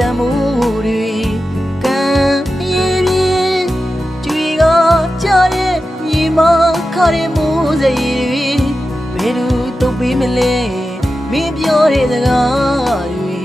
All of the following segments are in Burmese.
တန်မှုတွေကံရေးပြင်းကြွေကကြတဲ့မြေမခါရမှုစိတ်တွေဘယ်သူတုတ်ပေးမလဲမင်းပြောတဲ့စကားတွေ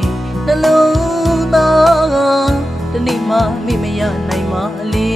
နှလုံးသားကတနေ့မှမိမရနိုင်ပါလေ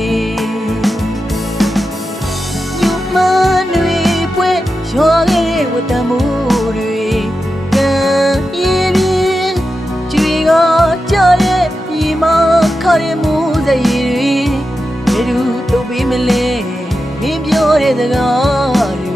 ညမ ခရမှုစရည်တွေဘယ်သူတုတ်ပေးမလဲမင်းပြောတဲ့စကားတွေ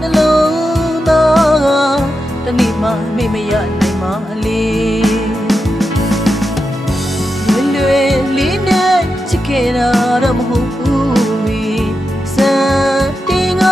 နှလုံးသားကတနေ့မှမေ့မရနိုင်ပါလေလွယ်လွယ်လေးနဲ့ချစ်ခဲ့တာတော့မဟုတ်ဘူးမီစံတင်က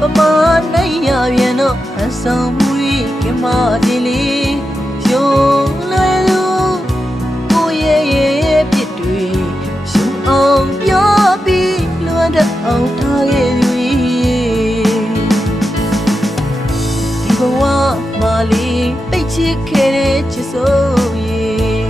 ပမာနိုင်ရပြန်တော့အဆောင်မှုကမဒီလေး တဲ့ချစ်စိုးရဲ့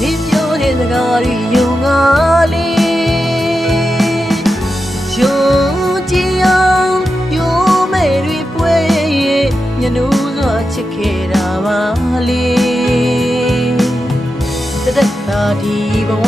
ဒီပြောတဲ့စကားတွေယုံငါလေးယုံကြည်အောင်ယုံမဲ့တွေပွဲရဲ့ညနိုးစွာချစ်ခဲ့တာပါလေတသက်တာဒီဘဝ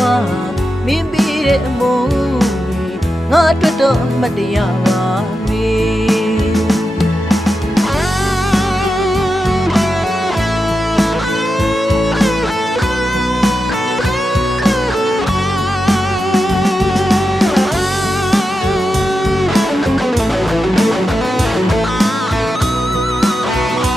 မင်းပြီးတဲ့အမုန်းတွေငါအတွက်တော့အမတ်တရားပါမေ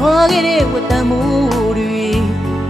ပွဲရွာခဲ့တဲ့ဝတ္တမှုတွေ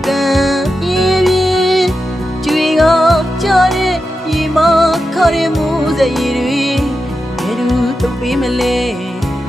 ကံရည်ပြင်းကြွေကကြတဲ့ဒီမှာခရမှုစရည်တွေဘယ်သူတုတ်ပေးမလဲ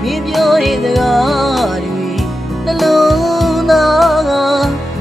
မင်းပြောတဲ့စကားတွေနှလုံးသားက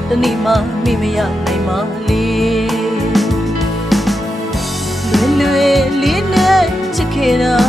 တနေ့မှမိမရနိုင်ပါလေလွယ်လွယ်လေးနဲ့ချစ်ခဲ့တာတော့မဟုတ်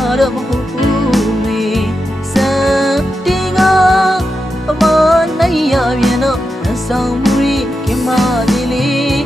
ဆောင်မှုရိကင်မာဒီလေး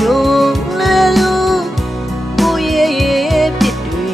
ယုံလဲလူကိုရဲ့ရဲ့ပြစ်တွေ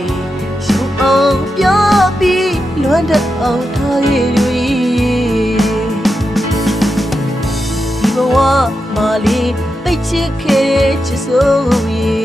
ယုံအောင်ပြောပြီးလွမ်းတဲ့အောင်ထားရည်တွေဒီဘဝမှာလေးပိတ်ချစ်ခဲ့တဲ့ချစ်စိုးရဲ့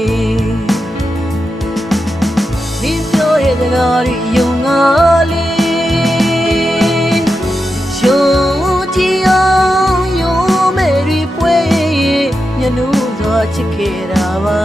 ချစ်ခဲ့တာပါ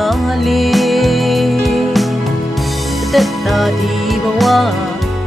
လေအသက်သာဒီဘဝ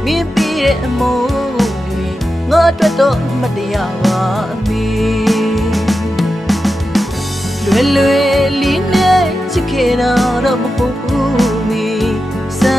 မြင်ပြီးတဲ့အမုန်းတွေငါအတွက်တော့မတရားပါအမေလွယ်လွယ်လေးနဲ့ချစ်ခဲ့တာတော့မဟုတ်ဘူးမီစံ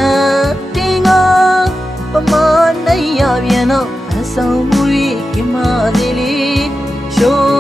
တင်ကပမာဏရပြန်တော့အဆောင်မူရခင်မလေးလေးရှုံး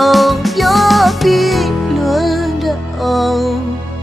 အောင်ပြောပြီးလွန်တော့အောင်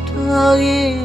တော်ရဲ့